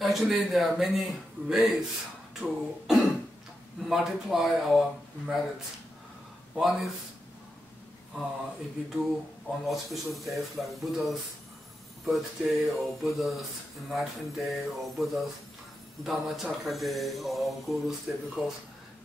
Actually, there are many ways to multiply our merits. One is uh, if we do on auspicious days like Buddha's birthday or Buddha's enlightenment day or Buddha's Dhammacakka day or Guru's day because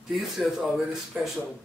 these days are very special.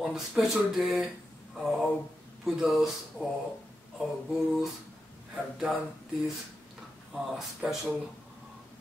On the special day, our Buddhas or our Gurus have done these uh, special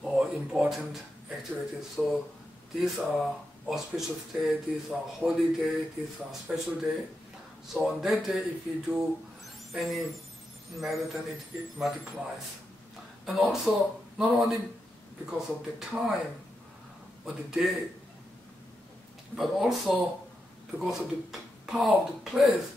or important activities. So these are auspicious day, these are holy day, these are special day. So on that day, if we do any merit, then it, it multiplies. And also, not only because of the time or the day, but also because of the power of the place,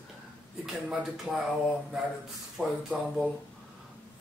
it can multiply our merits. For example,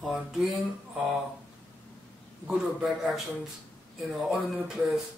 uh, doing uh, good or bad actions in an ordinary place,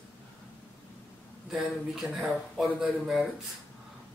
then we can have ordinary merits.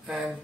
And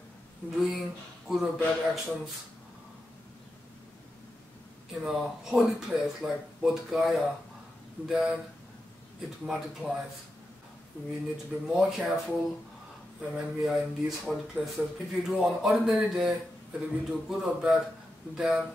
doing good or bad actions in a holy place like Bodh Gaya, then it multiplies. We need to be more careful when we are in these holy places. If we do on ordinary day, whether we do good or bad, then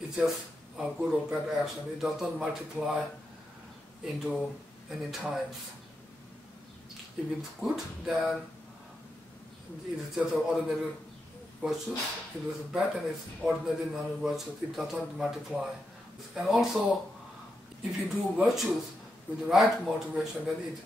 it's just a good or bad action. It does not multiply into any times. If it's good, then it is just an ordinary virtue. If it is bad, then it's ordinary non-virtue. It does not multiply. And also, if you do virtues with the right motivation, then it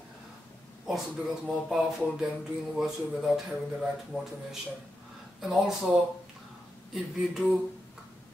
also becomes more powerful than doing virtue without having the right motivation. And also, if you do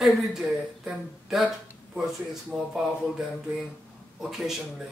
every day, then that virtue is more powerful than doing occasionally.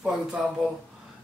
For example,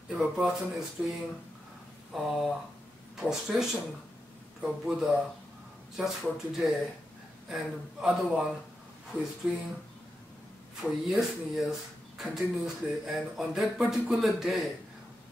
if a person is doing uh, prostration to Buddha just for today, and other one who is doing for years and years continuously, and on that particular day,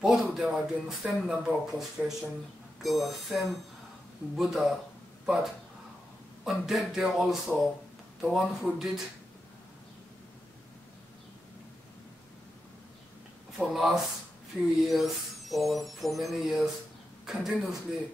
both of them are doing the same number of prostration to a same Buddha, but on that day also, the one who did for last few years or for many years continuously,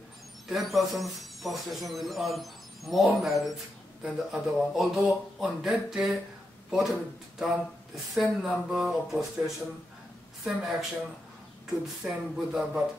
that person's prostration will earn more merit than the other one. Although on that day, both have done the same number of prostration, same action to the same Buddha, but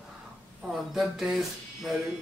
on that day's merit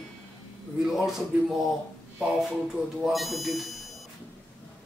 will also be more powerful to the one who did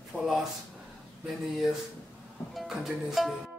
for last many years continuously.